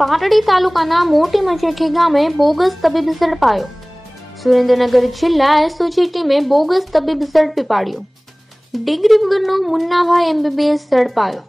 પાટડી તાલુકાના મોટી મજેઠી ગામે બોગસ તબીબ ઝડપાયો. સુરેન્દ્રનગર જિલ્લા એસઓજી ટીમે બોગસ તબીબ ઝડપી પાડ્યો. ડિગ્રી વગરનો મુન્નાભાઈ એમબીબીએસ ઝડપાયો.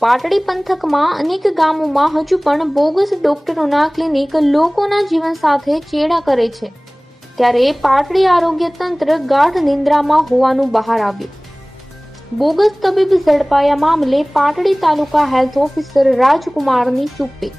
પાટડી પંથકમાં અનેક ગામોમાં હજુ પણ બોગસ ડોક્ટરોના ક્લિનિક લોકોના જીવન સાથે ચેડા કરે છે. ત્યારે પાટડી આરોગ્ય તંત્ર ગાઢ નિંદ્રામાં હોવાનું બહાર આવ્યું. બોગસ તબીબ ઝડપાયા મામલે પાટડી તાલુકા હેલ્થ ઓફિસર રાજકુમારની ચુપ્પી.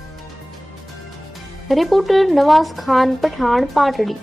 રિપોર્ટર નવાઝ ખાન પઠાણ, પાટડી.